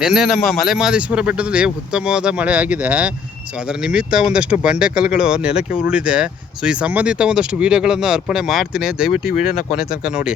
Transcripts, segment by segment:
ನಿನ್ನೆ ನಮ್ಮ ಮಲೆಮಹದೇಶ್ವರ ಬೆಟ್ಟದಲ್ಲಿ ಉತ್ತಮವಾದ ಮಳೆ ಆಗಿದೆ. ಸೊ ಅದರ ನಿಮಿತ್ತ ಒಂದಷ್ಟು ಬಂಡೆ ಕಲ್ಲುಗಳು ನೆಲಕ್ಕೆ ಉರುಳಿದೆ. ಸೊ ಈ ಸಂಬಂಧಿತ ಒಂದಷ್ಟು ವಿಡಿಯೋಗಳನ್ನು ಅರ್ಪಣೆ ಮಾಡ್ತೀನಿ. ದಯವಿಟ್ಟು ವಿಡಿಯೋನ ಕೊನೆ ತನಕ ನೋಡಿ.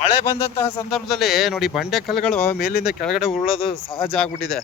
ಮಳೆ ಬಂದಂತಹ ಸಂದರ್ಭದಲ್ಲಿ ನೋಡಿ, ಬಂಡೆ ಕಲ್ಲುಗಳು ಮೇಲಿಂದ ಕೆಳಗಡೆ ಉರುಳೋದು ಸಹಜ ಆಗ್ಬಿಟ್ಟಿದೆ.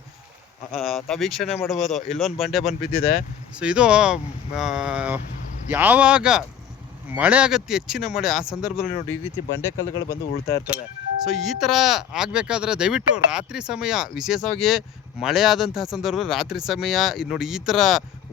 ಅಥವಾ ವೀಕ್ಷಣೆ ಮಾಡ್ಬೋದು ಇಲ್ಲೊಂದು ಬಂಡೆ ಬಂದು ಬಿದ್ದಿದೆ ಸೊ ಇದು ಯಾವಾಗ ಮಳೆ ಆಗತ್ತೆ, ಹೆಚ್ಚಿನ ಮಳೆ. ಆ ಸಂದರ್ಭದಲ್ಲಿ ನೋಡಿ, ಈ ರೀತಿ ಬಂಡೆಕಲ್ಲುಗಳು ಬಂದು ಉಳ್ತಾ ಇರ್ತವೆ. ಸೊ ಈ ಥರ ಆಗಬೇಕಾದ್ರೆ ದಯವಿಟ್ಟು ರಾತ್ರಿ ಸಮಯ, ವಿಶೇಷವಾಗಿ ಮಳೆ ಸಂದರ್ಭದಲ್ಲಿ ರಾತ್ರಿ ಸಮಯ ನೋಡಿ, ಈ ಥರ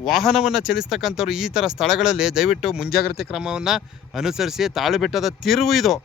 ವಾಹನವನ್ನು ಚಲಿಸ್ತಕ್ಕಂಥವ್ರು ಈ ಥರ ಸ್ಥಳಗಳಲ್ಲಿ ದಯವಿಟ್ಟು ಮುಂಜಾಗ್ರತೆ ಕ್ರಮವನ್ನು ಅನುಸರಿಸಿ. ತಾಳು ಬೆಟ್ಟದ ತಿರುವು ಇದು.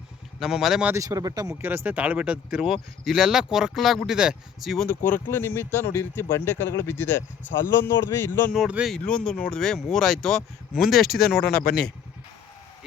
ನಮ್ಮ ಮಲೆಮಹದೇಶ್ವರ ಬೆಟ್ಟ, ಮುಖ್ಯ ರಸ್ತೆ, ತಾಳ್ಬೆಟ್ಟದ ತಿರುವು. ಇಲ್ಲೆಲ್ಲ ಕೊರಕಲಾಗ್ಬಿಟ್ಟಿದೆ. ಸೊ ಈ ಒಂದು ಕೊರಕಲು ನಿಮಿತ್ತ ನೋಡಿ, ಈ ರೀತಿ ಬಂಡೆ ಕಲ್ಲುಗಳು ಬಿದ್ದಿದೆ. ಸೊ ಅಲ್ಲೊಂದು ನೋಡಿದ್ವಿ, ಇಲ್ಲೊಂದು ನೋಡಿದ್ವಿ ಇಲ್ಲೊಂದು ನೋಡಿದ್ವಿ. ಮೂರಾಯಿತು. ಮುಂದೆ ಎಷ್ಟಿದೆ ನೋಡೋಣ ಬನ್ನಿ.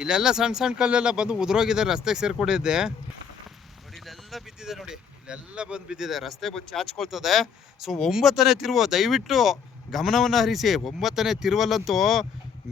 ಇಲ್ಲೆಲ್ಲ ಸಣ್ಣ ಸಣ್ಣ ಕಲ್ಲೆಲ್ಲ ಬಂದು ಉದುರೋಗಿದೆ, ರಸ್ತೆಗೆ ಸೇರ್ಕೊಂಡಿದ್ದೆ. ನೋಡಿ, ಇಲ್ಲೆಲ್ಲ ಬಿದ್ದಿದೆ ನೋಡಿ. ಇಲ್ಲೆಲ್ಲ ಬಂದು ಬಿದ್ದಿದೆ. ರಸ್ತೆ ಬಂದು ಚಾಚ್ಕೊಳ್ತದೆ. ಸೊ ಒಂಬತ್ತನೇ ತಿರುವು, ದಯವಿಟ್ಟು ಗಮನವನ್ನು ಹರಿಸಿ. ಒಂಬತ್ತನೇ ತಿರುವಲ್ಲಂತೂ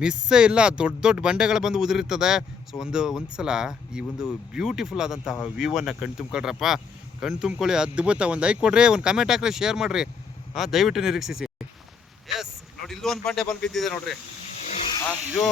ಮಿಸ್ಸೇ ಇಲ್ಲ. ದೊಡ್ಡ ದೊಡ್ಡ ಬಂಡೆಗಳು ಬಂದು ಉದುರಿರ್ತದೆ. ಸೊ ಒಂದು ಒಂದು ಸಲ ಈ ಒಂದು ಬ್ಯೂಟಿಫುಲ್ ಆದಂತಹ ವ್ಯೂವನ್ನು ಕಣ್ ತುಂಬ್ಕೊಳ್ರಪ್ಪ. ಕಣ್ ತುಂಬ್ಕೊಳ್ಳಿ, ಅದ್ಭುತ. ಒಂದು ಲೈಕ್ ಕೊಡ್ರಿ, ಒಂದು ಕಮೆಂಟ್ ಹಾಕ್ರಿ ಶೇರ್ ಮಾಡಿರಿ. ಹಾಂ, ದಯವಿಟ್ಟು ನಿರೀಕ್ಷಿಸಿ. ಎಸ್ ನೋಡಿ, ಇಲ್ಲೊಂದು ಬಂಡೆ ಬಂದು ಬಿದ್ದಿದೆ ನೋಡ್ರಿ. ಹಾಂ, ಇದು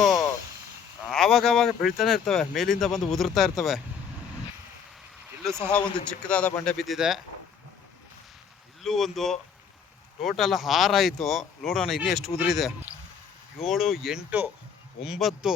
ಆವಾಗ ಆವಾಗ ಬೀಳ್ತಾನೆ ಇರ್ತವೆ, ಮೇಲಿಂದ ಬಂದು ಉದುರ್ತಾ ಇರ್ತವೆ. ಇಲ್ಲೂ ಸಹ ಒಂದು ಚಿಕ್ಕದಾದ ಬಂಡೆ ಬಿದ್ದಿದೆ. ಇಲ್ಲೂ ಒಂದು ಟೋಟಲ್ ಹಾರಾಯಿತು ನೋಡೋಣ ಇನ್ನೂ ಎಷ್ಟು ಉದುರಿದೆ. ಏಳು, ಎಂಟು, ಒಂಬತ್ತು.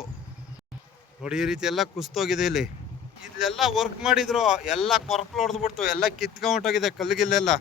ನೋಡಿ, ಈ ರೀತಿ ಎಲ್ಲ ಕುಸ್ತೋಗಿದೆ ಇಲ್ಲಿ. ಇದೆಲ್ಲ ವರ್ಕ್ ಮಾಡಿದ್ರು, ಎಲ್ಲ ಕೊರಕಲು ಹೊಡೆದ್ಬಿಡ್ತು, ಎಲ್ಲ ಕಿತ್ಕೊಂಡೋಗಿದೆ ಕಲ್ಲಿಗಿಲ್ಲೆಲ್ಲ.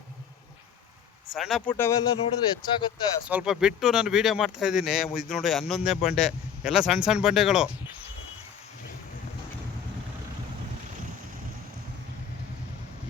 ಸಣ್ಣ ಪುಟ್ಟವೆಲ್ಲ ನೋಡಿದ್ರೆ ಹೆಚ್ಚಾಗುತ್ತೆ. ಸ್ವಲ್ಪ ಬಿಟ್ಟು ನಾನು ವಿಡಿಯೋ ಮಾಡ್ತಾ ಇದ್ದೀನಿ. ಇದು ನೋಡಿ ಹನ್ನೊಂದನೇ ಬಂಡೆ. ಎಲ್ಲ ಸಣ್ಣ ಸಣ್ಣ ಬಂಡೆಗಳು.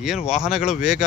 ಏನು ವಾಹನಗಳು ವೇಗ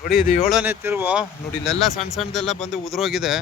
ನೋಡಿ, ಇದು ಏಳನೇ ತಿರುವು. ನೋಡಿ, ಇಲ್ಲೆಲ್ಲ ಸಣ್ಣ ಸಣ್ಣದೆಲ್ಲ ಬಂದು ಉದುರೋಗಿದೆ.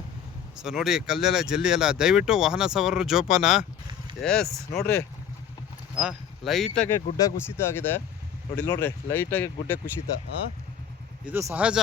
ಸೊ ನೋಡಿ, ಕಲ್ಲೆಲ್ಲ ಜಲ್ಲಿ ಎಲ್ಲ. ದಯವಿಟ್ಟು ವಾಹನ ಸವಾರರು ಜೋಪಾನ. ಎಸ್ ನೋಡ್ರಿ. ಹಾಂ ಲೈಟಾಗೆ ಗುಡ್ಡ ಕುಸಿತ ಆಗಿದೆ. ನೋಡಿ ನೋಡ್ರಿ ಲೈಟಾಗಿ ಗುಡ್ಡ ಕುಸಿತ. ಹಾಂ ಇದು ಸಹಜ.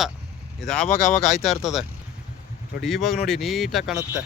ಇದು ಆವಾಗ ಆವಾಗ ಆಯ್ತಾ ಇರ್ತದೆ. ನೋಡಿ, ಇವಾಗ ನೋಡಿ, ನೀಟಾಗಿ ಕಾಣುತ್ತೆ.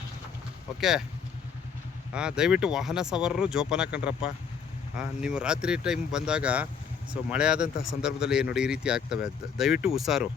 ಓಕೆ? ಹಾಂ ದಯವಿಟ್ಟು ವಾಹನ ಸವಾರರು ಜೋಪಾನ ಕಣ್ರಪ್ಪ ಹಾಂ ನೀವು ರಾತ್ರಿ ಟೈಮ್ ಬಂದಾಗ ಸೊ ಮಳೆ ಆದಂತಹ ಸಂದರ್ಭದಲ್ಲಿ ನೋಡಿ ಈ ರೀತಿ ಆಗ್ತವೆ. ದಯವಿಟ್ಟು ಹುಷಾರು.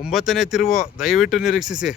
ಒಂಬತ್ತನೇ ತಿರುವು, ದಯವಿಟ್ಟು ನಿರೀಕ್ಷಿಸಿ.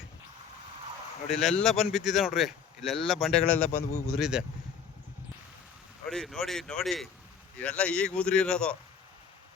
ನೋಡಿ, ಇಲ್ಲೆಲ್ಲ ಬಂದು ಬಿದ್ದಿದೆ ನೋಡ್ರಿ. ಇಲ್ಲೆಲ್ಲ ಬಂಡೆಗಳೆಲ್ಲ ಬಂದು ಉದುರಿದೆ. ನೋಡಿ ನೋಡಿ ನೋಡಿ. ಇವೆಲ್ಲ ಈಗ ಉದುರಿರೋದು.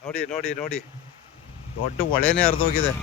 ನೋಡಿ ನೋಡಿ ನೋಡಿ. ದೊಡ್ಡ ಹೊಳೆನೇ ಹರಿದೋಗಿದೆ.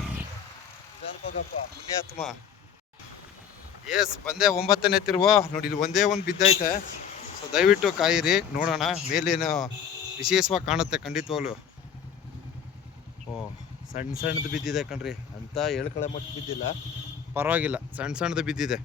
ಪುಣ್ಯಾತ್ಮ. ಎಸ್ ಬಂದೆ ಒಂಬತ್ತನೇ ತಿರುವ. ನೋಡಿ, ಇಲ್ಲಿ ಒಂದೇ ಒಂದು ಬಿದ್ದೈತೆ. ಸೊ ದಯವಿಟ್ಟು ಕಾಯಿರಿ, ನೋಡೋಣ. ಮೇಲೇನು ವಿಶೇಷವಾಗಿ ಕಾಣುತ್ತೆ ಖಂಡಿತವಾಗ್ಲು. ಓ ಸಣ್ಣ ಸಣ್ಣದು ಬಿದ್ದಿದೆ ಕಣ್ರಿ. ಅಂತ ಹೇಳ್ಕೊಳ ಮಟ್ಟ ಬಿದ್ದಿಲ್ಲ. ಪರವಾಗಿಲ್ಲ ಸಣ್ಣ ಸಣ್ಣದು ಬಿದ್ದಿದೆ.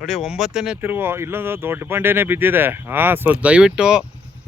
ನೋಡಿ, ಒಂಬತ್ತನೇ ತಿರುವು. ಇಲ್ಲೊಂದು ದೊಡ್ಡ ಬಂಡೆನೇ ಬಿದ್ದಿದೆ. ಹಾಂ ಸೊ ದಯವಿಟ್ಟು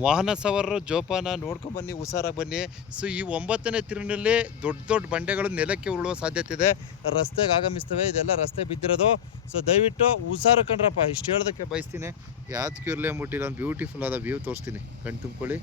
ವಾಹನ ಸವಾರರು ಜೋಪಾನ ನೋಡ್ಕೊಂಡ್ ಬನ್ನಿ, ಹುಷಾರಾಗಿ ಬನ್ನಿ. ಸೊ ಈ ಒಂಬತ್ತನೇ ತಿರುವಿನಲ್ಲಿ ದೊಡ್ಡ ದೊಡ್ಡ ಬಂಡೆಗಳು ನೆಲಕ್ಕೆ ಉರುಳುವ ಸಾಧ್ಯತೆ ಇದೆ. ರಸ್ತೆಗೆ ಆಗಮಿಸ್ತವೆ, ಇದೆಲ್ಲ ರಸ್ತೆ ಬಿದ್ದಿರೋದು. ಸೊ ದಯವಿಟ್ಟು ಹುಷಾರು ಕಣ್ರಪ್ಪ ಇಷ್ಟು ಹೇಳೋದಕ್ಕೆ ಬಯಸ್ತೀನಿ. ಯಾವ್ದು ಕ್ಯೂರ್ಲೇ ಮುಟ್ಟಿಲ್ಲ, ಒಂದು ಬ್ಯೂಟಿಫುಲ್ ಆದ ವ್ಯೂ ತೋರಿಸ್ತೀನಿ. ಕಣ್ ತುಂಬ್ಕೊಳ್ಳಿ,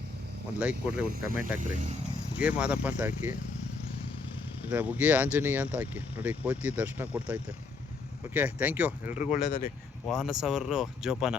ಒಂದು ಲೈಕ್ ಕೊಡ್ರಿ, ಒಂದು ಕಮೆಂಟ್ ಹಾಕ್ರಿ. ಉಗೇ ಮಾದಪ್ಪ ಅಂತ ಹಾಕಿ, ಇದು ಉಗೇ ಆಂಜನೇಯ ಅಂತ ಹಾಕಿ. ನೋಡಿ, ಕೋತಿ ದರ್ಶನ ಕೊಡ್ತೈತೆ ಓಕೆ ಥ್ಯಾಂಕ್ ಯು ಎಲ್ರಿಗೂ ಒಳ್ಳೆಯದಲ್ಲಿ ವಾಹನ ಸವಾರರು ಜೋಪಾನ.